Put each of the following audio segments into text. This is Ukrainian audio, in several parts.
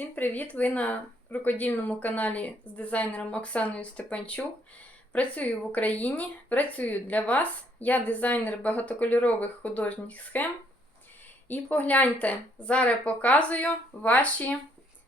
Всім привіт! Ви на рукодільному каналі з дизайнером Оксаною Степанчук. Працюю в Україні, працюю для вас. Я дизайнер багатокольорових художніх схем. І погляньте, зараз показую ваші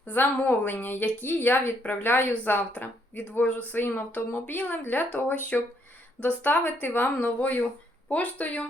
замовлення, які я відправляю завтра. Відвожу своїм автомобілем для того, щоб доставити вам новою поштою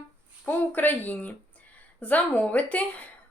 по Україні. Замовити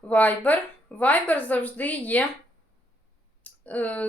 Viber. Viber завжди є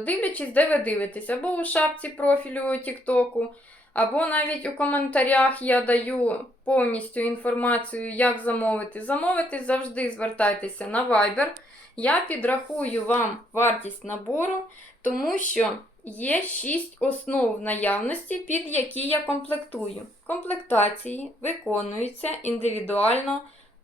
дивлячись, де ви дивитесь, або у шапці профілю Тіктоку, або навіть у коментарях я даю повністю інформацію, як замовити. Замовити завжди звертайтеся на Viber. Я підрахую вам вартість набору, тому що є 6 основ наявності, під які я комплектую. Комплектації виконуються індивідуально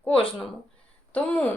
кожному. Тому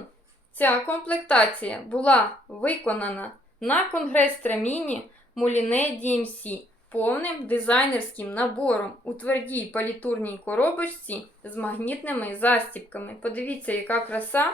ця комплектація була виконана на конгрес Траміні Moulinet DMC повним дизайнерським набором у твердій палітурній коробочці з магнітними застібками. Подивіться, яка краса!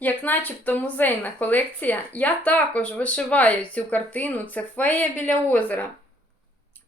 Як начебто музейна колекція, я також вишиваю цю картину. Це фея біля озера.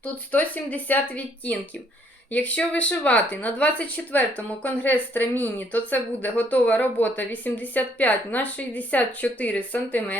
Тут 170 відтінків. Якщо вишивати на 24-му конгрес Траміні, то це буде готова робота 85 на 64 см.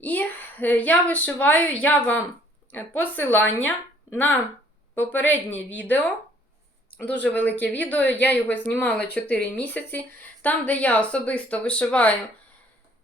І е, я вишиваю, я вам е, посилання на попереднє відео. Дуже велике відео, я його знімала 4 місяці. Там, де я особисто вишиваю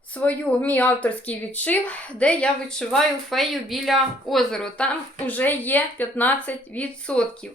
свою мій авторський відшив, де я відшиваю фею біля озера. Там вже є 15%.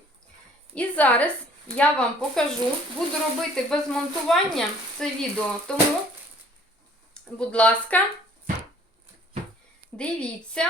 І зараз я вам покажу, буду робити без монтування це відео, тому, будь ласка, дивіться.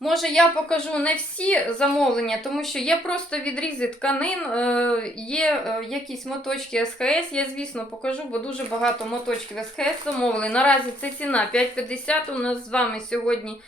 Може, я покажу не всі замовлення, тому що є просто відрізи тканин, е, є е, якісь моточки СХС. Я, звісно, покажу, бо дуже багато моточків СХС замовили. Наразі це ціна 5,50. У нас з вами сьогодні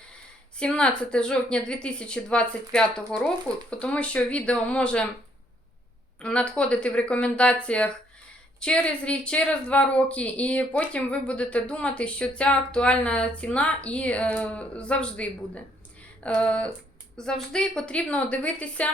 17 жовтня 2025 року, тому що відео може надходити в рекомендаціях через рік, через два роки, і потім ви будете думати, що ця актуальна ціна і е, завжди буде. Е, завжди потрібно дивитися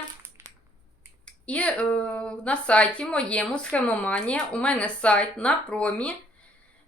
і е, на сайті моєму схемоманія. У мене сайт на промі.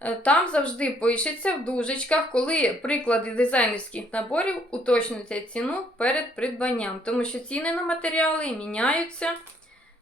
Е, Там завжди пишеться в дужечках, коли приклади дизайнерських наборів уточнюються ціну перед придбанням, тому що ціни на матеріали міняються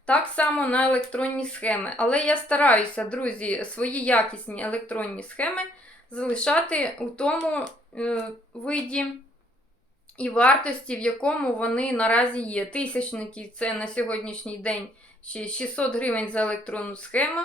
так само на електронні схеми. Але я стараюся, друзі, свої якісні електронні схеми залишати у тому е, виді і вартості, в якому вони наразі є. Тисячники це на сьогоднішній день ще 600 гривень за електронну схему.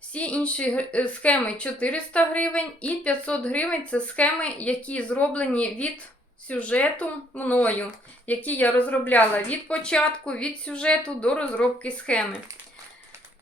Всі інші схеми 400 гривень і 500 гривень це схеми, які зроблені від сюжету мною, які я розробляла від початку, від сюжету до розробки схеми.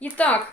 І так,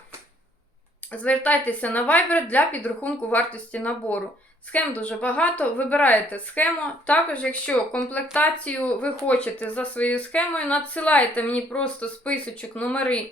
звертайтеся на Viber для підрахунку вартості набору. Схем дуже багато. Вибираєте схему. Також, якщо комплектацію ви хочете за своєю схемою, надсилаєте мені просто списочок номери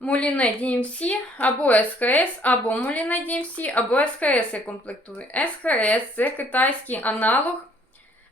Moulinet DMC або SHS, або Moulinet DMC, або SHS я комплектую. SHS це китайський аналог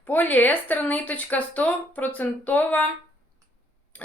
поліестер ниточка 100%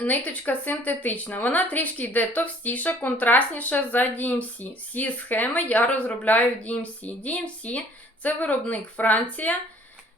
ниточка синтетична. Вона трішки йде товстіша, контрастніша за DMC. Всі схеми я розробляю в DMC. DMC це виробник Франція.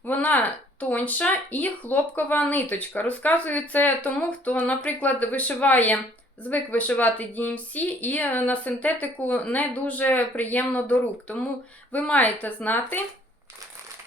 Вона тонша і хлопкова ниточка. Розказую це тому, хто, наприклад, вишиває, звик вишивати DMC і на синтетику не дуже приємно до рук. Тому ви маєте знати,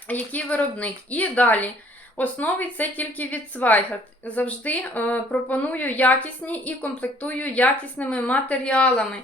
який виробник. І далі. Основи це тільки від Свайгард. Завжди е, пропоную якісні і комплектую якісними матеріалами.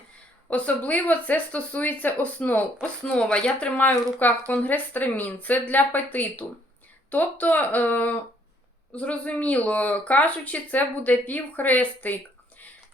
Особливо це стосується основ. Основа я тримаю в руках конгрес-тремін, це для петиту. Тобто, е, зрозуміло кажучи, це буде півхрестик.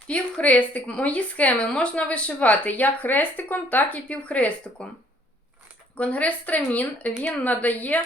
Півхрестик. Мої схеми можна вишивати як хрестиком, так і півхрестиком. Конгрес-тремін він надає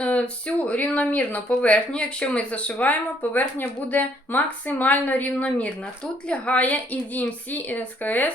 е, всю рівномірну поверхню. Якщо ми зашиваємо, поверхня буде максимально рівномірна. Тут лягає і DMC, і SKS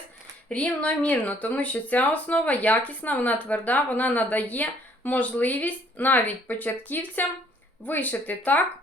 рівномірно, тому що ця основа якісна, вона тверда, вона надає можливість навіть початківцям вишити так,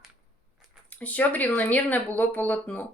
щоб рівномірне було полотно.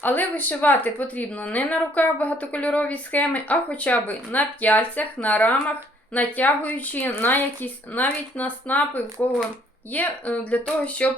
Але вишивати потрібно не на руках багатокольорові схеми, а хоча б на п'яльцях, на рамах, натягуючи на якісь навіть на снапи, в кого є, е, для того, щоб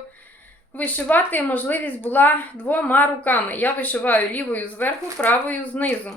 вишивати можливість була двома руками. Я вишиваю лівою зверху, правою знизу.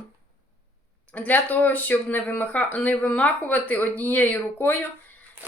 Для того, щоб не, вимахувати однією рукою,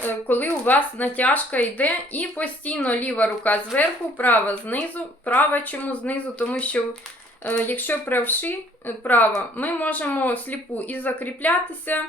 е, коли у вас натяжка йде, і постійно ліва рука зверху, права знизу. Права чому знизу? Тому що е, якщо правши права, ми можемо сліпу і закріплятися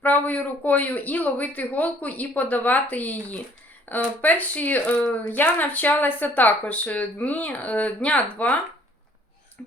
правою рукою, і ловити голку, і подавати її. Е, Перші е, я навчалася також е, дні, е, дня два.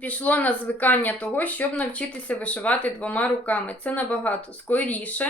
Пішло на звикання того, щоб навчитися вишивати двома руками. Це набагато скоріше.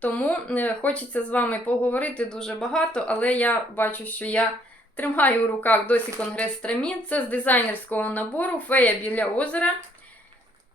Тому хочеться з вами поговорити дуже багато, але я бачу, що я тримаю у руках досі конгрес Страмін. Це з дизайнерського набору Фея біля озера.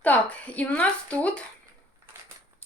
Так, і в нас тут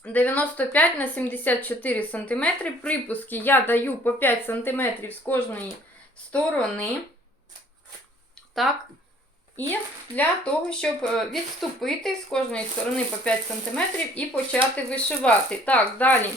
95 на 74 см. Припуски я даю по 5 см з кожної сторони. Так. І для того, щоб е, відступити з кожної сторони по 5 см і почати вишивати. Так, далі.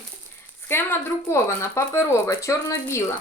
Схема друкована, паперова, чорно-біла.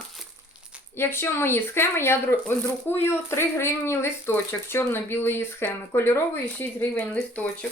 Якщо мої схеми, я друкую 3 гривні листочок чорно-білої схеми. Кольорової 6 гривень листочок.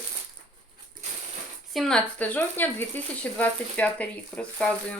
17 жовтня 2025 рік розказую.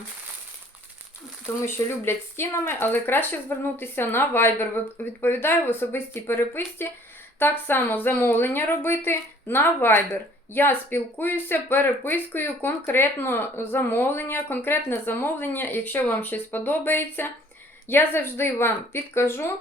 Тому що люблять стінами, але краще звернутися на Viber. Відповідаю в особистій переписці. Так само замовлення робити на Viber. Я спілкуюся перепискою конкретно замовлення, конкретне замовлення, якщо вам щось подобається. Я завжди вам підкажу,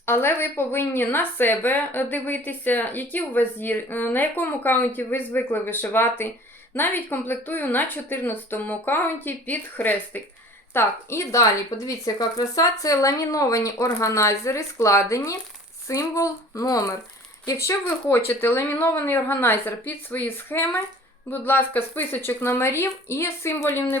але ви повинні на себе е, дивитися, які у вас є, е, на якому аккаунті ви звикли вишивати. Навіть комплектую на 14 аккаунті під хрестик. Так, і далі, подивіться, яка краса. Це ламіновані органайзери, складені, символ, номер. Якщо ви хочете ламінований органайзер під свої схеми, будь ласка, списочок номерів і символів не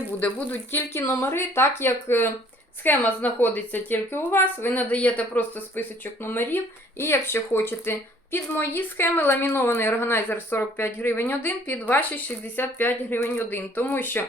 буде. Будуть тільки номери, так як е, схема знаходиться тільки у вас, ви надаєте просто списочок номерів. І якщо хочете під мої схеми, ламінований органайзер 45 гривень 1, під ваші 65 гривень 1. Тому що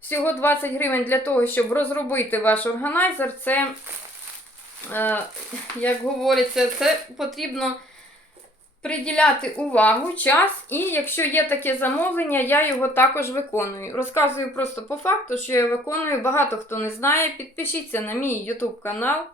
всього 20 гривень для того, щоб розробити ваш органайзер, це, е, як говориться, це потрібно приділяти увагу, час, і якщо є таке замовлення, я його також виконую. Розказую просто по факту, що я виконую. Багато хто не знає. Підпишіться на мій YouTube канал.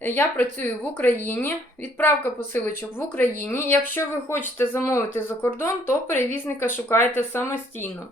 Я працюю в Україні. Відправка посилочок в Україні. Якщо ви хочете замовити за кордон, то перевізника шукайте самостійно.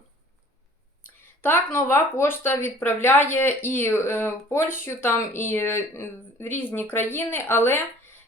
Так, нова пошта відправляє і е, в Польщу, там, і е, в різні країни, але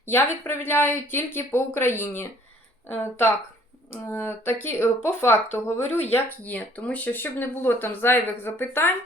я відправляю тільки по Україні. Е, так, е, такі, е, по факту говорю, як є. Тому що, щоб не було там зайвих запитань,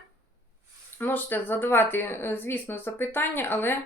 можете задавати, звісно, запитання, але,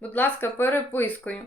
будь ласка, перепискою.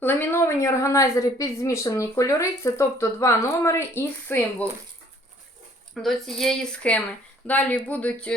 Ламіновані органайзери під змішані кольори, це тобто два номери і символ до цієї схеми. Далі будуть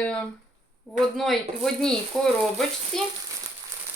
в, одной, в одній коробочці.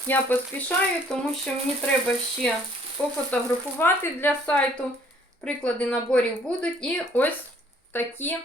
Я поспішаю, тому що мені треба ще пофотографувати для сайту. Приклади наборів будуть. І ось такі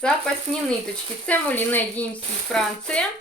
запасні ниточки. Це Моліне DMC Франція.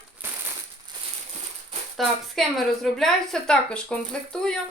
Так, схеми розробляються, також комплектую.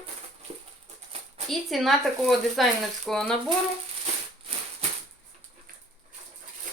І ціна такого дизайнерського набору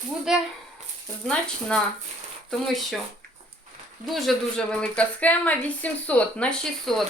буде значна, тому що дуже-дуже велика схема. 800 на 600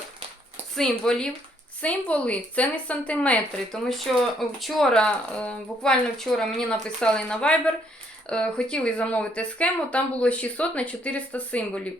символів. Символи це не сантиметри, тому що вчора, е, буквально вчора мені написали на Viber, е, хотіли замовити схему, там було 600 на 400 символів.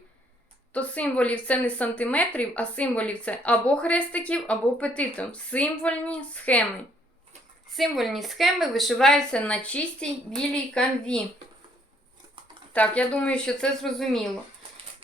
То символів це не сантиметрів, а символів це або хрестиків, або петитом. Символьні схеми. Символьні схеми вишиваються на чистій білій канві. Так, я думаю, що це зрозуміло.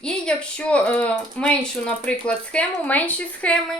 І якщо е, меншу, наприклад, схему, менші схеми,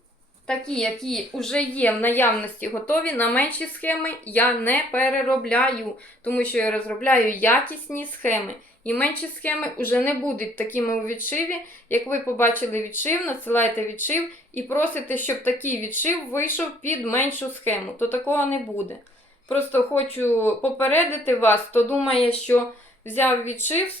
такі, які вже є в наявності готові, на менші схеми я не переробляю, тому що я розробляю якісні схеми. І менші схеми вже не будуть такими у відшиві. Як ви побачили відшив, надсилаєте відшив і просите, щоб такий відшив вийшов під меншу схему, то такого не буде. Просто хочу попередити вас, хто думає, що взяв відшив з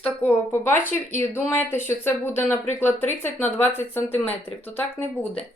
такого, побачив і думаєте, що це буде, наприклад, 30 на 20 см, то так не буде.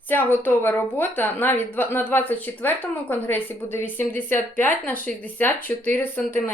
Ця готова робота навіть на 24-му конгресі буде 85 на 64 см.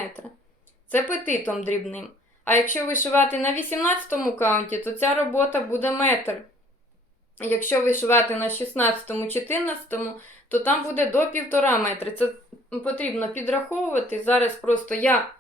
Це петитом дрібним. А якщо вишивати на 18-му каунті, то ця робота буде метр. Якщо вишивати на 16-му, 14-му, то там буде до 1,5 метри. Це потрібно підраховувати. Зараз просто я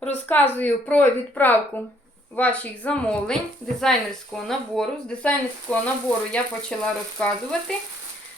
розказую про відправку ваших замовлень дизайнерського набору. З дизайнерського набору я почала розказувати.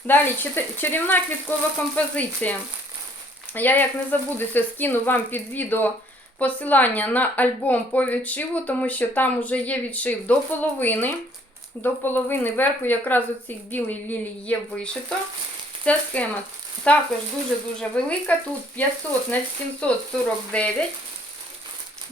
Далі чарівна квіткова композиція. Я, як не забудуся, скину вам під відео посилання на альбом по відшиву, тому що там вже є відшив до половини. До половини верху якраз у цих білий лілій є вишито. Ця схема також дуже-дуже велика. Тут 500 на 749.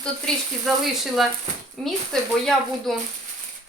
Тут трішки залишила місце, бо я буду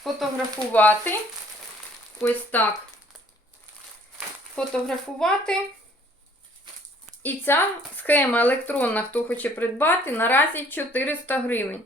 фотографувати. Ось так. Фотографувати. І ця схема електронна, хто хоче придбати, наразі 400 гривень.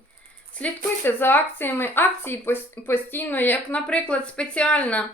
Слідкуйте за акціями. Акції постійно, як, наприклад, спеціальна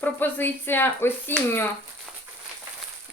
пропозиція осінньо,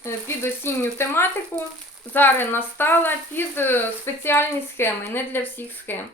е, під осінню тематику. Зараз настала під е, спеціальні схеми, не для всіх схем.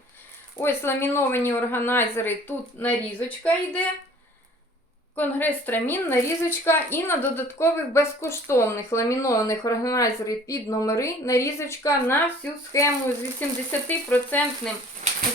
Ось ламіновані органайзери, тут нарізочка йде. Конгрес Трамін, нарізочка і на додаткових безкоштовних ламінованих органайзерів під номери нарізочка на всю схему з 80%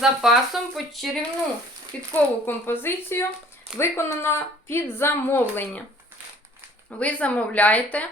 запасом під чарівну квіткову композицію виконана під замовлення. Ви замовляєте,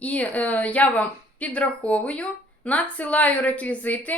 і е, я вам підраховую, надсилаю реквізити.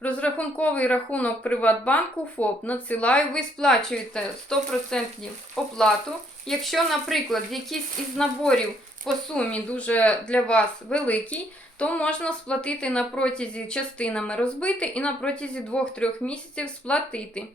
Розрахунковий рахунок Приватбанку ФОП надсилаю, ви сплачуєте 100% оплату. Якщо, наприклад, якийсь із наборів по сумі дуже для вас великий, то можна сплатити на протязі частинами розбити і на протязі 2-3 місяців сплатити.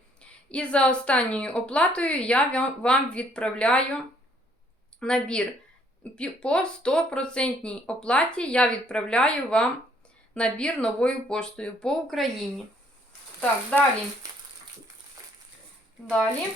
І за останньою оплатою я вам- відправляю набір. По 100% оплаті я відправляю вам набір новою поштою по Україні. Так, далі. Далі.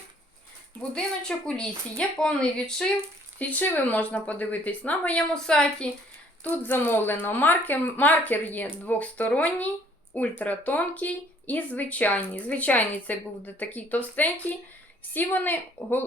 Будиночок у лісі. Є повний відшив. Відшиви можна подивитись на моєму сайті. Тут замовлено маркер. Маркер є двохсторонній, ультратонкий і звичайний. Звичайний це буде такий товстенький. Всі вони,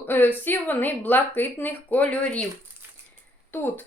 е, всі вони блакитних кольорів. Тут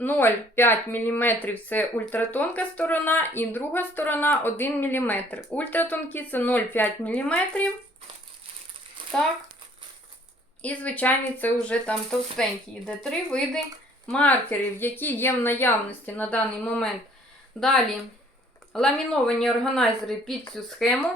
0,5 мм це ультратонка сторона, і друга сторона 1 мм. Ультратонкі це 0,5 мм. Так. І, звичайно, це вже там товстенькі. Йде три види маркерів, які є в наявності на даний момент. Далі ламіновані органайзери під цю схему.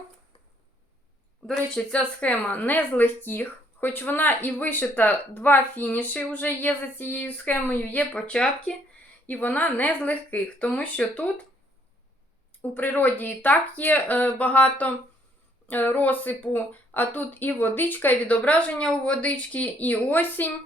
До речі, ця схема не з легких, хоч вона і вишита два фініші вже є за цією схемою, є початки, і вона не з легких, тому що тут у природі і так є е, багато е, розсипу, а тут і водичка, і відображення у водички, і осінь,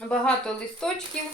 багато листочків,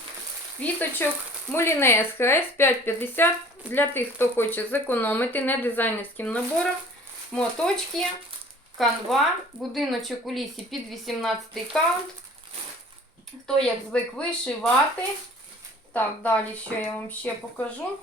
квіточок. Муліне СХС 550 для тих, хто хоче зекономити не дизайнерським набором. Моточки, канва, будиночок у лісі під 18 каунт. Хто як звик вишивати. Так, далі що я вам ще покажу.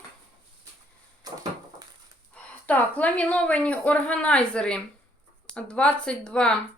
Так, ламіновані органайзери 22,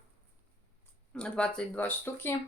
22 штуки.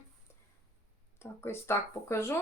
Так, ось так покажу.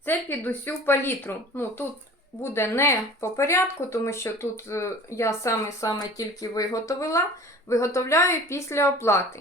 Це під усю палітру. Ну, тут буде не по порядку, тому що тут е, я саме-саме тільки виготовила. Виготовляю після оплати.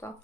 Так.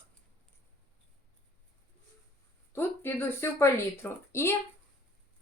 Тут під усю палітру. І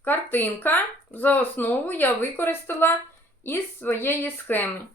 картинка за основу я використала із своєї схеми.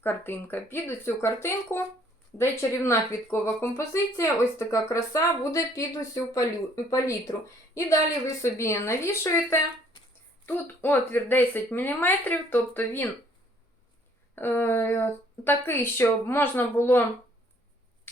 Картинка. Під цю картинку де чарівна квіткова композиція. Ось така краса буде під усю палітру. І далі ви собі навішуєте. Тут отвір 10 мм, тобто він е, такий, щоб можна було.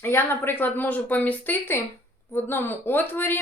Я, наприклад, можу помістити в одному отворі,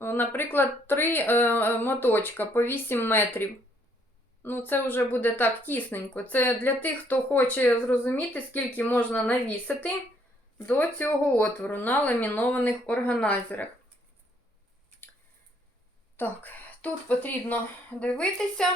наприклад, три е, моточка по 8 метрів. Ну, це вже буде так тісненько. Це для тих, хто хоче зрозуміти, скільки можна навісити до цього отвору на ламінованих органайзерах. Так, тут потрібно дивитися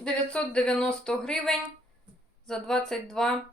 990 гривень за 22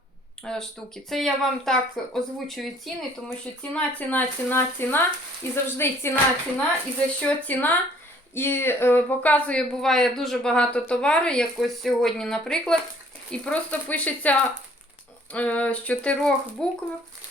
е, штуки. Це я вам так озвучую ціни, тому що ціна, ціна, ціна, ціна. І завжди ціна, ціна. І за що ціна? І е, показує, буває дуже багато товару, як ось сьогодні, наприклад. І просто пишеться е, з чотирьох букв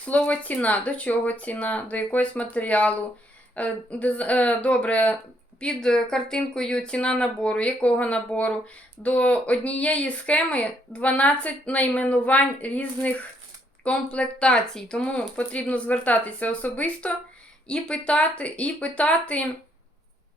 слово ціна. До чого ціна, до якогось матеріалу. Е, е, добре, під картинкою ціна набору, якого набору. До однієї схеми 12 найменувань різних комплектацій. Тому потрібно звертатися особисто і питати, і питати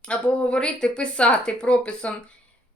або говорити, писати прописом,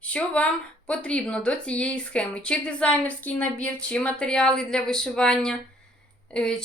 що вам потрібно до цієї схеми. Чи дизайнерський набір, чи матеріали для вишивання, е,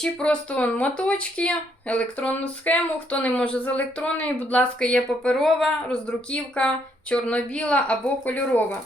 чи просто моточки, електронну схему. Хто не може з електронної, будь ласка, є паперова, роздруківка, чорно-біла або кольорова.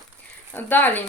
Далі.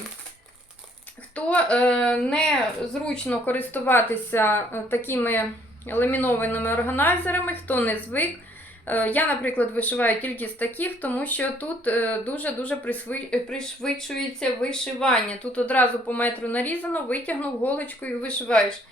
Хто е, не зручно користуватися е, такими ламінованими органайзерами, хто не звик, Е, Я, наприклад, вишиваю тільки з таких, тому що тут е, дуже-дуже е, пришвидшується вишивання. Тут одразу по метру нарізано, витягнув голочкою і вишиваєш.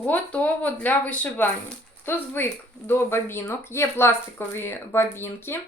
Готово для вишивання. Хто звик до бабінок, є пластикові бабінки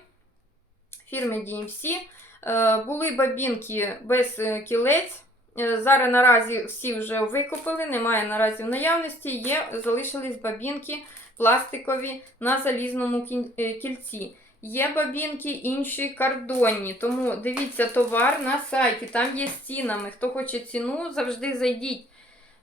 фірми DMC. Е, Були бабінки без е, кілець. Е, Зараз наразі всі вже викупили, немає наразі в наявності. Є, залишились бабінки пластикові на залізному кільці. Є бабінки інші кардонні, тому дивіться товар на сайті, там є з цінами. Хто хоче ціну, завжди зайдіть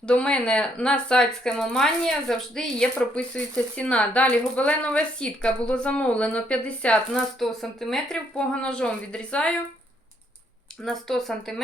до мене на сайт Схемоманія, завжди є прописується ціна. Далі гобеленова сітка було замовлено 50 на 100 см, погоножом відрізаю на 100 см.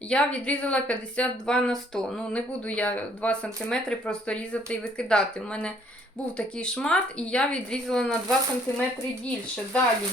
Я відрізала 52 на 100. Ну, не буду я 2 см просто різати і викидати. У мене був такий шмат, і я відрізала на 2 см більше. Далі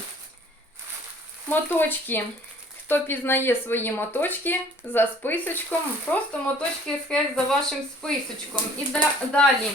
моточки. Хто пізнає свої моточки за списочком, просто моточки СХС за вашим списочком. І далі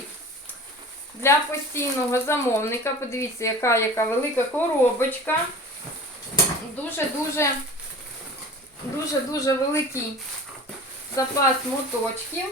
для постійного замовника, подивіться, яка яка велика коробочка. Дуже-дуже дуже-дуже великий запас моточків.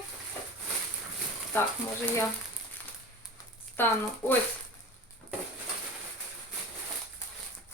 Так, може я стану ось.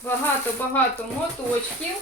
Багато-багато моточків.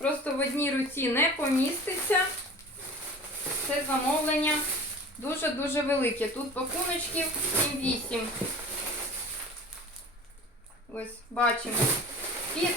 Просто в одній руці не поміститься. Це замовлення дуже-дуже велике. Тут пакуночків 7-8. Ось, бачимо. Під,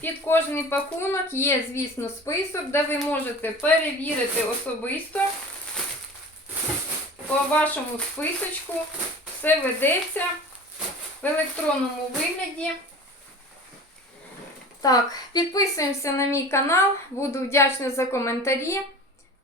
під кожний пакунок є, звісно, список, де ви можете перевірити особисто. По вашому списочку все ведеться в електронному вигляді. Так, підписуємося на мій канал. Буду вдячна за коментарі,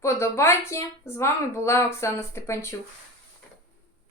подобайки. З вами була Оксана Степанчук.